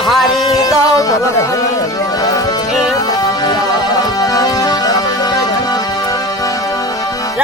હારી જાઓ ભલે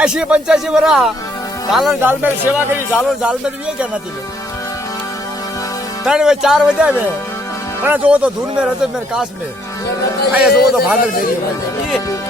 એસી પંચ્યાસી વરા. ઝાલર ઝાલમેર સેવા કરી. ઝાલર ઝાલમેર વીએ કે નથી ત્રણ વે, ચાર વધ્યા બે પણ જોવો તો ધૂન મેર હતો મેર કાશ મેર અહીંયા જોવો તો ભાદર મેરી વિષમલા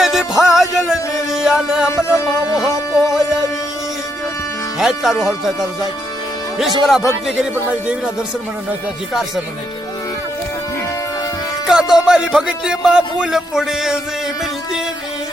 તેથી ફાજલ મેરી આને અમને મામો પોયાવી. હે તારું હર થાય, તારું જાય. ઈશ્વરા ભક્તિ કરી પણ મારી દેવીના દર્શન મને ન થયા ધિકાર છે મને. કા તો મારી ભક્તિ માં ભૂલ પડી છે મારી દેવી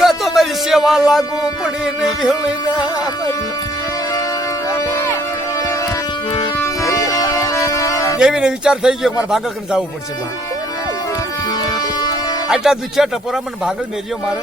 કા તો મારી સેવા લાગુ પડી ને ભેળી ના દેવીને વિચાર થઈ ગયો મારે ભાગકને જવું પડશે, બા. આટલા દુચ્યા ટપોરા મને ભાગલ મેર્યો મારે.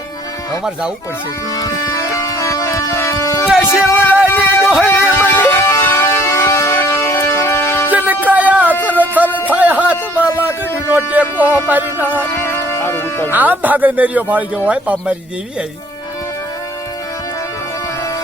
હવે મારે જવું પડશે. આમ ભાગલ મેર્યો ભાળી ગયો હોય પાપ મારી દેવી આવી.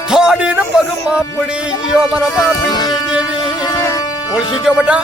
થોડી ને પગમાં પડી ગયો મારા બાપની દેવી. ઓળખી ગયો બેટા?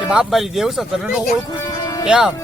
કે બાપ મારી દેવ છે તને ઓળખું? એમ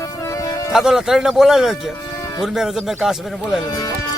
તા તો લથડીને બોલાવેલો છે ધૂન મેં કાશ્મીર બોલાવેલો છે ને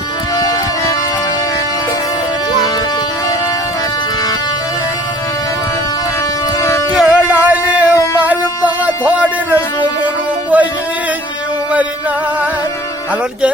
મરી ના હાલો કે?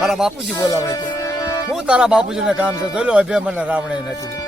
મારા બાપુજી બોલાવે છે. હું તારા બાપુજીને કામ છે જોઈ લો અભિમાન રાવણે નથી.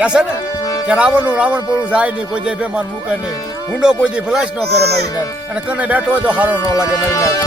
કે છે ને કે રાવણનું રાવણ પૂરું જાય નહીં કોઈ જે બેમાન મૂકે નહીં. હુંડો કોઈ દી ફલાશ ન કરે મારી નાખ અને કને બેઠો હોય તો સારો ન લાગે મારી નાખ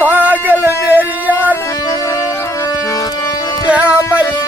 ભાગલ મેરી યાર ત્યાં મારી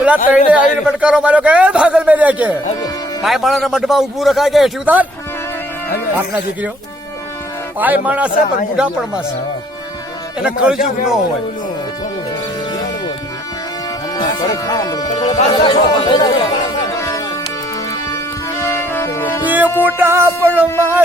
ઓલા તઈને આવીને બટકારો માર્યો કે "એ ભાગલ મેર્યા કે? પાય માણાના મઢમાં ઉભું રખાય કે હેઠી ઉતાર. આપના દીકરીઓ, પાય માણસ છે, પણ બુઢાપણમાં છે. એને કળજુગ ન હોય.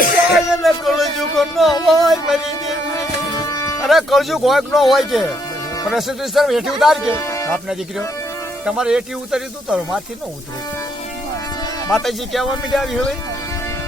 છે, એને કળજુગ ન હોય મારી દેવી અરે, કળજુગ હોય ન હોય કે? પણ રસી સર હેઠી ઉતાર કે, આપના દીકરીઓ, તમારે હેઠી ઉતારી તું, તારું ન ઉતરે. માતાજી કહેવા મીડ્યા આવી હોય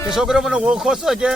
કે છોકરો મને ઓળખો છો કે?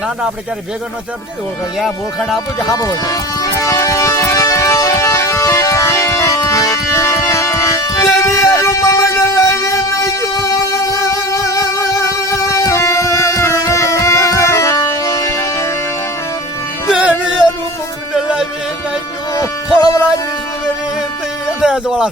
ના ના, આપણે ક્યારે ભેગા ન થયા ઓળખો. યા ઓળખાણ આપો કે સાંભળો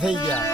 થઈ ગયા.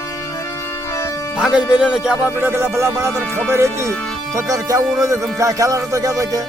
ભાગલ બેને ક્યાં પડ્યો પેલા ભલા મને તને ખબર હતી? તારે કેવું નતું તમે ખ્યાલ નતો કહેતો કે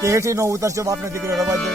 કે હેઠી નો ઉતરશે બાપને દીકરો રવા દે.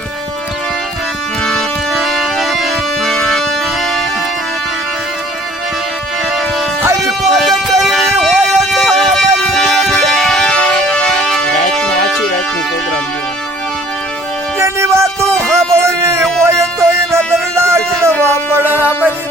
એની વાતો હોય તો એના દરડા કરવા પડે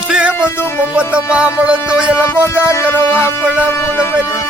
નથી બધું મફતમાં મળતું એ મોગા કરવા છે.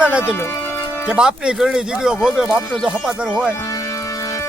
ને નથી કે બાપની ગરણી દીકરીઓ ભોગવે બાપનો જો હપાતર હોય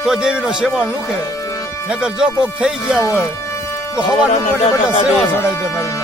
તો દેવીનો સેવા લુખે. નકર જો કોક થઈ ગયા હોય તો હવા લુકોને બધા સેવા ચડાવી દે મારી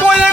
કોઈ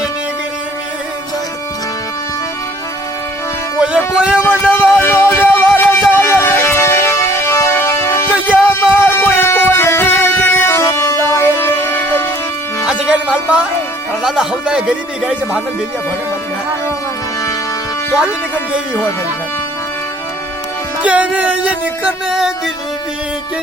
કોઈ. કોઈ કોઈ વડવાનો વ્યવહાર જાય. જગ્યામાં કોઈ કોઈની ગરીબી જાય નહીં. આ જગ્યાની માલમાં દાદા હવદાએ ગરીબી ગાય છે ભાગલ દેલિયા ભણે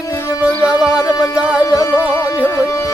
નીનો વ્યવહાર બંધાયેલો હોય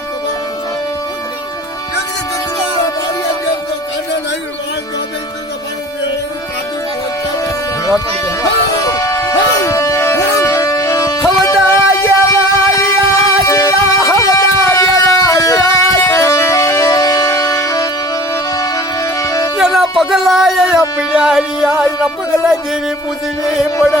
એ અપડારિયા પગલા જેવી પૂજવી પડે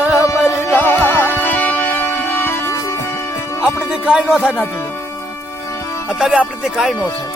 આપણેથી કાંઈ ન થાય નાતી અત્યારે આપણેથી કાંઈ ન થાય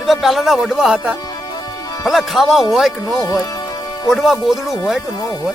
એ તો પહેલાના વડવા હતા ભલે ખાવા હોય કે ન હોય ઓઢવા ગોદડું હોય કે ન હોય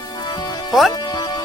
પણ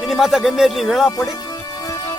એની માથે ગમે એટલી વેળા પડી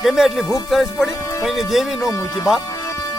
ગમે એટલી ભૂખ તરસ પડી પણ એની જેવી ન મૂકી બાપ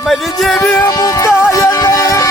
મારી જેવી મુકાય નહીં,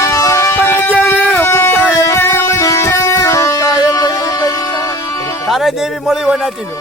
તારે દેવી મળી હોય નાતી નો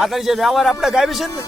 આ તારી જે વ્યવહાર આપણે ગાવી છે ને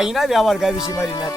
અહીંના વ્યવહાર ગાવી છે મારી નાત.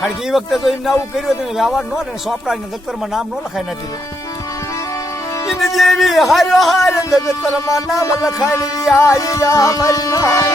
કારણ કે એ વખતે તો એમને આવું કર્યું હતું વ્યવહાર નો ને, સોપડાની દફતરમાં નામ નો લખાય નથી નો જેવી હારો હાર દફતરમાં નામ લખાઈ આઈ યા મારી નાત.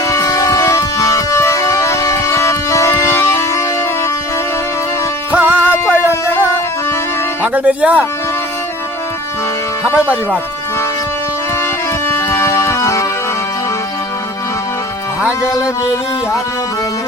હા આગળ બેરિયા સાંભળ મારી વાત. આગળ બેરી આને બોલે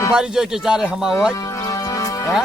તમારી જોઈએ કે ચારે હમા હોય હે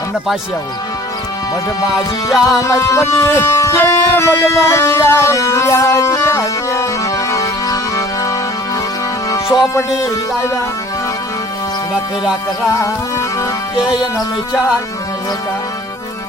અમને પાછી આવું મઢમાજીયા મઢમડી કે મઢમાજીયા સોપડી લાવ્યા નકરા કરા કે એના મેચા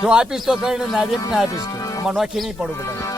જો આપીશ તો કઈ ના ને આપીશ તું આમાં નોખી નહીં પડું બધા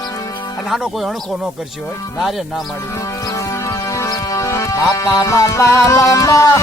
અને આનો કોઈ અણખો ન કરશે હોય ના ના માડી બાપા બાપા બાપા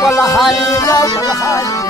પલહારી પલહારી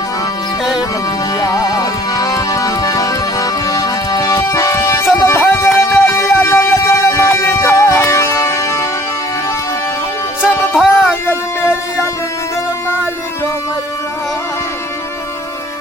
એ બંધિયા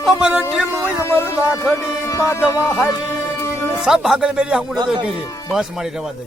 અમર ટીલું અમર લાખડી પાદવા હરી સબ ભાગલ મેરી હમ નતો કરી. બસ મારી રવા દે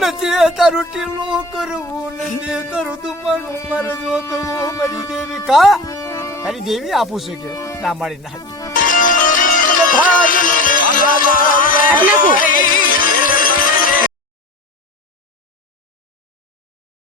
નથી તારું ટીલું કરવું નથી તારું દુપણું મર જો તો મારી દેવી. કા? તારી દેવી આપું છું કે. ના મારી ના